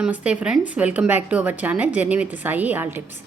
నమస్తే friends welcome back to our channel journey with Sai all tips.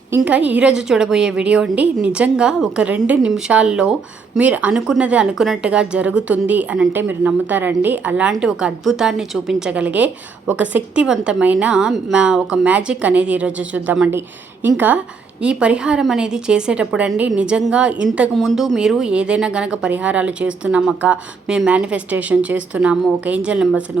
ఇంకా ఈరోజు చూడబోయే వీడియో అండి నిజంగా ఒక రెండు నిమిషాల్లో మీరు అనుకున్నది అనుకున్నట్టుగా జరుగుతుంది అని అంటే మీరు నమ్ముతారండి. అలాంటి ఒక అద్భుతాన్ని చూపించగలిగే ఒక శక్తివంతమైన మా- ఒక మ్యాజిక్ అనేది ఈరోజు చూద్దామండి. ఇంకా ఈ పరిహారం అనేది చేసేటప్పుడు అండి నిజంగా ఇంతకుముందు మీరు ఏదైనా గనక పరిహారాలు చేస్తున్నామక్క మేము మేనిఫెస్టేషన్ చేస్తున్నాము ఒక ఏంజల్ నెంబర్స్ని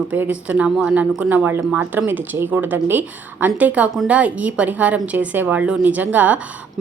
ఉపయోగిస్తున్నాము అని అనుకున్న వాళ్ళు మాత్రం ఇది చేయకూడదండి. అంతేకాకుండా ఈ పరిహారం చేసేవాళ్ళు నిజంగా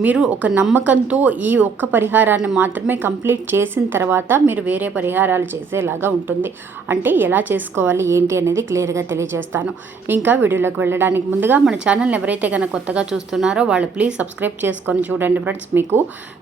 మీరు ఒక నమ్మకంతో ఈ ఒక్క పరిహారాన్ని మాత్రమే కంప్లీట్ చేసిన తర్వాత మీరు వేరే పరిహారాలు చేసేలాగా ఉంటుంది. అంటే ఎలా చేసుకోవాలి ఏంటి అనేది క్లియర్గా తెలియజేస్తాను. ఇంకా వీడియోలోకి వెళ్ళడానికి ముందుగా మన ఛానల్ని ఎవరైతే కనుక కొత్తగా చూస్తున్నారో వాళ్ళు ప్లీజ్ సబ్స్క్రైబ్ చేసుకొని చూడండి ఫ్రెండ్స్. మీకు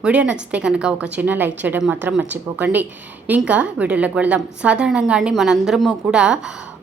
వీడియో నచ్చితే కనుక ఒక చిన్న లైక్ చేయడం మాత్రం మర్చిపోకండి. ఇంకా వీడియోలోకి వెళ్దాం. సాధారణంగా అండి మనందరము కూడా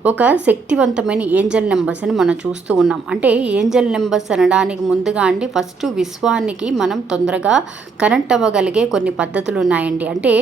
ఒక శక్తివంతమైన ఏంజల్ నెంబర్స్ని మనం చూస్తూ ఉన్నాం. అంటే ఏంజల్ నెంబర్స్ అనడానికి ముందుగా అండి ఫస్ట్ విశ్వానికి మనం తొందరగా కనెక్ట్ అవ్వగలిగే కొన్ని పద్ధతులు ఉన్నాయండి. అంటే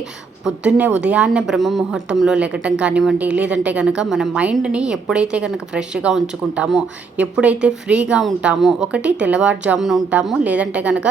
పొద్దున్నే ఉదయాన్నే బ్రహ్మ ముహూర్తంలో లెగటం కానివ్వండి లేదంటే కనుక మన మైండ్ని ఎప్పుడైతే కనుక ఫ్రెష్గా ఉంచుకుంటామో ఎప్పుడైతే ఫ్రీగా ఉంటామో ఒకటి తెల్లవారుజామున ఉంటామో లేదంటే కనుక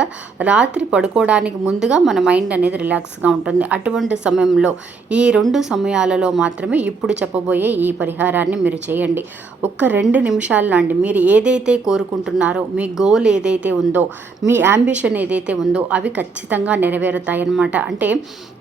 రాత్రి పడుకోవడానికి ముందుగా మన మైండ్ అనేది రిలాక్స్గా ఉంటుంది. అటువంటి సమయంలో ఈ రెండు సమయాలలో మాత్రమే ఇప్పుడు చెప్పబోయే ఈ పరిహారాన్ని మీరు చేయండి. ఒక్క రెండు నిమిషాల్లో అండి మీరు ఏదైతే కోరుకుంటున్నారో మీ గోల్ ఏదైతే ఉందో మీ అంబిషన్ ఏదైతే ఉందో అవి ఖచ్చితంగా నెరవేరుతాయన్నమాట. అంటే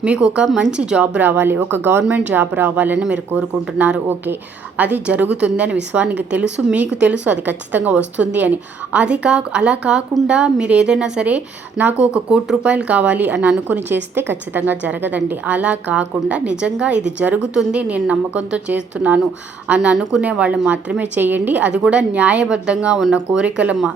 మీకు ఒక మంచి జాబ్ రావాలి ఒక గవర్నమెంట్ జాబ్ రావాలని మీరు కోరుకుంటున్నారు. ఓకే. అది జరుగుతుంది అని విశ్వానికి తెలుసు మీకు తెలుసు అది ఖచ్చితంగా వస్తుంది అని. అది కా అలా కాకుండా మీరు ఏదైనా సరే నాకు ఒక కోటి రూపాయలు కావాలి అని అనుకుని చేస్తే ఖచ్చితంగా జరగదండి. అలా కాకుండా నిజంగా ఇది జరుగుతుంది నేను నమ్మకంతో చేస్తున్నాను అని అనుకునే వాళ్ళు మాత్రమే చేయండి. అది కూడా న్యాయబద్ధంగా ఉన్న కోరికల మా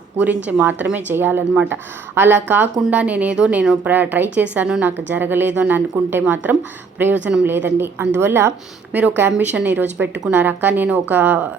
గురించి మాత్రమే చేయాలన్నమాట. అలా కాకుండా నేనేదో నేను ట్రై చేశాను నాకు జరగలేదు అని అనుకుంటే మాత్రం ప్రయోజనం లేదండి. అందువల్ల మీరు ఒక అంబిషన్ ఈరోజు పెట్టుకున్నారు. అక్క నేను ఒక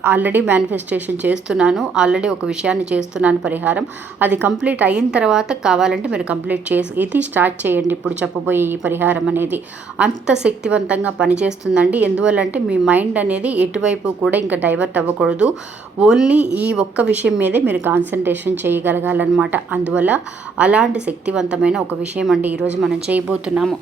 ఆల్రెడీ మేనిఫెస్టేషన్ చేస్తున్నాను. ఆల్రెడీ ఒక విషయాన్ని చేస్తున్నాను పరిహారం. అది కంప్లీట్ అయిన తర్వాత కావాలంటే మీరు కంప్లీట్ చేసి ఇది స్టార్ట్ చేయండి ఇప్పుడు చెప్పబోయే ఈ పరిహారం అనేది. అంత శక్తివంతంగా పనిచేస్తుందండి. ఎందువల్లంటే మీ మైండ్ అనేది ఎటువైపు కూడా ఇంకా డైవర్ట్ అవ్వకూడదు. ఓన్లీ ఈ ఒక్క విషయం మీదే మీరు కాన్సన్ట్రేషన్ చేయగలగాలన్నమాట. అందువల్ల అలాంటి శక్తివంతమైన ఒక విషయం అండి ఈరోజు మనం చేయబోతున్నాము.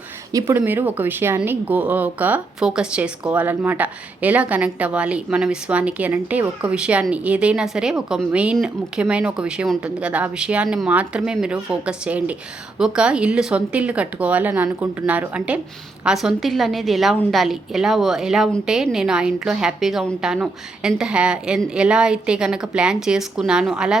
ఇప్పుడు మీరు ఒక ఒక విషయాన్ని గో ఒక ఫోకస్ చేసుకోవాలన్నమాట. ఎలా కనెక్ట్ అవ్వాలి మన విశ్వానికి అని అంటే ఒక విషయాన్ని ఏదైనా సరే ఒక మెయిన్ ముఖ్యమైన ఒక విషయం ఉంటుంది కదా ఆ విషయాన్ని మాత్రమే మీరు ఫోకస్ చేయండి. ఒక ఇల్లు సొంత ఇల్లు కట్టుకోవాలని అనుకుంటున్నారు అంటే ఆ సొంత ఇల్లు అనేది ఎలా ఉండాలి? ఎలా ఎలా ఉంటే నేను ఆ ఇంట్లో హ్యాపీగా ఉంటాను? ఎంత హ్యా ఎన్- ఎలా అయితే కనుక ప్లాన్ చేసుకున్నాను అలా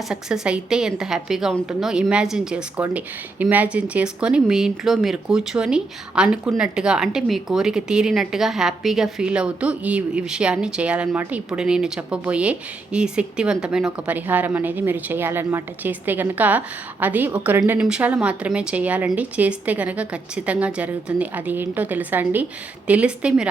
సక్సెస్ అయితే ఎంత హ్యాపీగా ఉంటుందో ఇమాజిన్ చేసుకోండి. ఇమాజిన్ చేసుకొని మీ ఇంట్లో మీరు కూర్చొని అనుకున్నట్టుగా అంటే మీ కోరిక తీరినట్టుగా హ్యాపీగా ఫీల్ అవుతూ ఈ ఈ విషయాన్ని చేయాలన్నమాట. ఇప్పుడు నేను చెప్పబోయే ఈ శక్తివంతమైన ఒక పరిహారం అనేది మీరు చేయాలన్నమాట. చేస్తే కనుక అది ఒక రెండు నిమిషాలు మాత్రమే చేయాలండి. చేస్తే కనుక ఖచ్చితంగా జరుగుతుంది. అది ఏంటో తెలుసా అండి? తెలిస్తే మీరు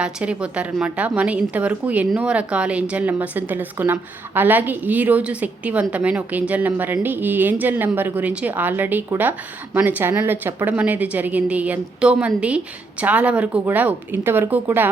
ఆశ్చర్యపోతారనమాట మనం ఇంతవరకు ఎన్నో రకాల ఏంజల్ నెంబర్స్ని తెలుసుకున్నాం. అలాగే ఈరోజు శక్తివంతమైన ఒక ఏంజల్ నెంబర్ అండి. ఈ ఏంజల్ నెంబర్ గురించి ఆల్రెడీ కూడా మన ఛానల్లో చెప్పడం అనేది జరిగింది. ఎంతోమంది చాలా వరకు కూడా ఇంతవరకు కూడా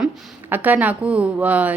అక్క నాకు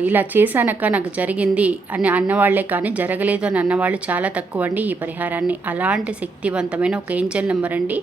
ఇలా చేశానక్క నాకు జరిగింది అని అన్నవాళ్ళే కానీ జరగలేదు అని అన్నవాళ్ళు చాలా తక్కువ అండి ఈ పరిహారాన్ని. అలాంటి శక్తివంతమైన ఒక ఏంజల్ నెంబర్ అండి.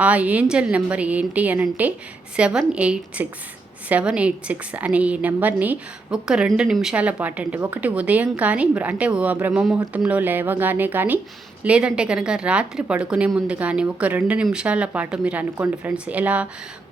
ఆ ఏంజల్ నెంబర్ ఏంటి అని అంటే seven eight six. Seven eight six అనే ఈ నెంబర్ని ఒక్క రెండు నిమిషాల పాటు అంటే ఒకటి ఉదయం కానీ అంటే బ్రహ్మముహూర్తంలో బ్రహ్మ ముహూర్తంలో లేవగానే కానీ లేదంటే కనుక రాత్రి పడుకునే ముందు కానీ ఒక రెండు నిమిషాల పాటు మీరు అనుకోండి ఫ్రెండ్స్ ఎలా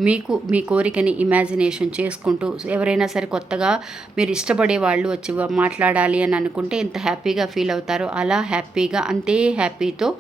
మీకు మీ కోరికని ఇమాజినేషన్ చేసుకుంటూ ఎవరైనా సరే కొత్తగా మీరు ఇష్టపడే వాళ్ళు వచ్చి మాట్లాడాలి అని అనుకుంటే ఎంత హ్యాపీగా ఫీల్ అవుతారో అలా హ్యాపీగా అంతే హ్యాపీతో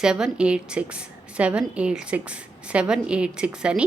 seven eight six seven eight six seven eight six అని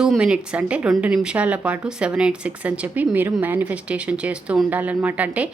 టూ మినిట్స్ అంటే రెండు నిమిషాల పాటు సెవెన్ ఎయిట్ సిక్స్ అని చెప్పి మీరు మేనిఫెస్టేషన్ చేస్తూ ఉండాలన్నమాట. అంటే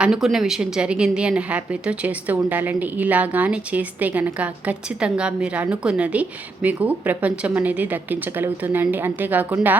అనుకున్న విషయం జరిగింది అని హ్యాపీతో చేస్తూ ఉండాలండి. ఇలాగానే చేస్తే గనక ఖచ్చితంగా మీరు అనుకున్నది మీకు ప్రపంచం అనేది దక్కించగలుగుతుందండి. అంతేకాకుండా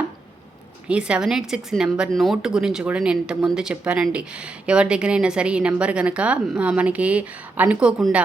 ఈ seven eight six number note గురించి కూడా నేను ఇంత ముందు చెప్పానండి. ఎవరి దగ్గరైనా సరే ఈ నెంబర్ కనుక మనకి అనుకోకుండా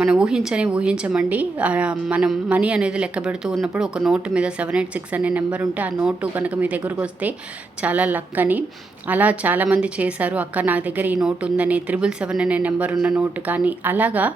మనం ఊహించని ఊహించమండి. మనం మనీ అనేది లెక్క పెడుతూ ఉన్నప్పుడు ఒక నోటు మీద సెవెన్ ఎయిట్ సిక్స్ అనే నెంబర్ ఉంటే ఆ నోటు కనుక మీ దగ్గరకు వస్తే చాలా లక్ అని. అలా చాలామంది చేశారు. అక్క నా దగ్గర ఈ నోట్ ఉందని త్రిబుల్ సెవెన్ అనే నెంబర్ ఉన్న నోటు కానీ అలాగా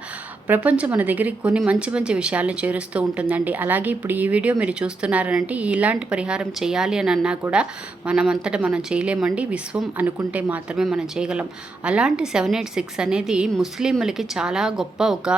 ప్రపంచం మన దగ్గరికి కొన్ని మంచి మంచి విషయాలను చేరుస్తూ ఉంటుందండి. అలాగే ఇప్పుడు ఈ వీడియో మీరు చూస్తున్నారనంటే ఇలాంటి పరిహారం చేయాలి అని అన్నా కూడా మనమంతటా మనం చేయలేమండి విశ్వం అనుకుంటే మాత్రమే మనం చేయగలం. అలాంటి సెవెన్ ఎయిట్ సిక్స్ అనేది ముస్లింలకి చాలా గొప్ప ఒక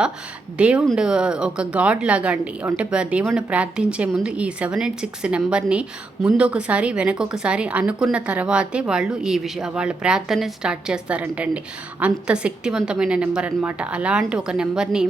దేవుడు ఒక గాడ్ లాగా అండి. అంటే దేవుణ్ణి ప్రార్థించే ముందు ఈ సెవెన్ ఎయిట్ సిక్స్ నెంబర్ని ముందు ఒకసారి వెనకొకసారి అనుకున్న తర్వాతే వాళ్ళు ఈ విషయ వాళ్ళ ప్రార్థన స్టార్ట్ చేస్తారంటండి. అంత శక్తివంతమైన నెంబర్ అనమాట అలాంటి ఒక నెంబర్ని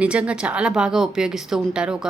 నిజంగా చాలా బాగా ఉపయోగిస్తూ ఉంటారు. ఒక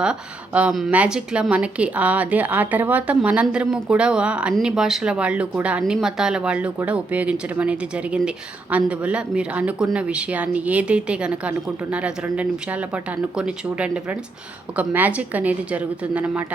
మ్యాజిక్లా మనకి అదే ఆ తర్వాత మనందరము కూడా అన్ని భాషల వాళ్ళు కూడా అన్ని మతాల వాళ్ళు కూడా ఉపయోగించడం అనేది జరిగింది. అందువల్ల మీరు అనుకున్న విషయాన్ని ఏదైతే కనుక అనుకుంటున్నారో అది రెండు నిమిషాల పాటు అనుకొని చూడండి ఫ్రెండ్స్. ఒక మ్యాజిక్ అనేది జరుగుతుందన్నమాట.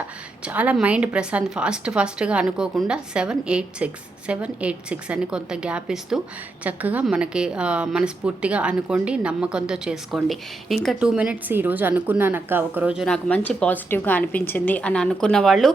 చాలా మైండ్ ప్రశాంత్ ఫాస్ట్ ఫాస్ట్గా అనుకోకుండా seven eight six seven eight six అని కొంత గ్యాప్ ఇస్తూ చక్కగా మనకి మనస్ఫూర్తిగా అనుకోండి నమ్మకంతో చేసుకోండి. ఇంకా టూ మినిట్స్ ఈరోజు అనుకున్నానక్క. ఒకరోజు నాకు మంచి పాజిటివ్గా అనిపించింది అని అనుకున్న వాళ్ళు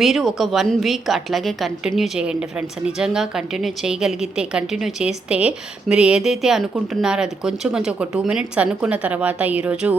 మీరు ఒక వన్ వీక్ అట్లాగే కంటిన్యూ చేయండి ఫ్రెండ్స్. నిజంగా కంటిన్యూ చేయగలిగితే కంటిన్యూ చేస్తే మీరు ఏదైతే అనుకుంటున్నారో అది కొంచెం కొంచెం ఒక టూ మినిట్స్ అనుకున్న తర్వాత ఈరోజు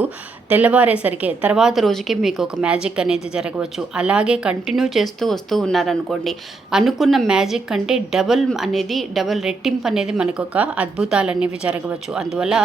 తెల్లవారేసరికి తర్వాత రోజుకి మీకు ఒక మ్యాజిక్ అనేది జరగవచ్చు. అలాగే కంటిన్యూ చేస్తూ వస్తూ ఉన్నారనుకోండి అనుకున్న మ్యాజిక్ కంటే డబల్ అనేది డబల్ రెట్టింపు అనేది మనకు ఒక అద్భుతాలు అనేవి జరగవచ్చు. అందువల్ల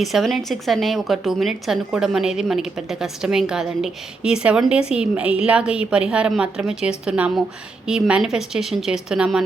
ఈ సెవెన్ ఎయిట్ సిక్స్ అనే ఒక టూ మినిట్స్ అనుకోవడం అనేది మనకి పెద్ద కష్టమేం కాదండి. ఈ సెవెన్ డేస్ ఈ ఇలాగ ఈ పరిహారం మాత్రమే చేస్తున్నాము. ఈ మేనిఫెస్టేషన్ చేస్తున్నాము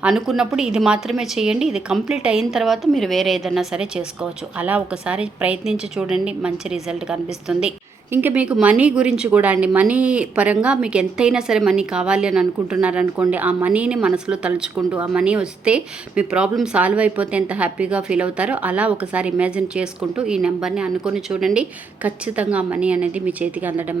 అనుకున్నప్పుడు ఇది మాత్రమే చేయండి ఇది కంప్లీట్ అయిన తర్వాత మీరు వేరే ఏదైనా సరే చేసుకోవచ్చు. అలా ఒకసారి ప్రయత్నించి చూడండి మంచి రిజల్ట్ కనిపిస్తుంది. ఇంకా మీకు మనీ గురించి కూడా అండి మనీ పరంగా మీకు ఎంతైనా సరే మనీ కావాలి అని అనుకుంటున్నారు అనుకోండి ఆ మనీని మనసులో తలుచుకుంటూ ఆ మనీ వస్తే మీ ప్రాబ్లం సాల్వ్ అయిపోతే ఎంత హ్యాపీగా ఫీల్ అవుతారో అలా ఒకసారి ఇమాజిన్ చేసుకుంటూ ఈ నెంబర్ని అనుకొని చూడండి. ఖచ్చితంగా ఆ మనీ అనేది మీ చేతికి అందడం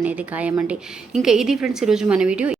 అనేది ఖాయమండి. ఇంకా ఇది ఫ్రెండ్స్ ఈరోజు మన వీడియో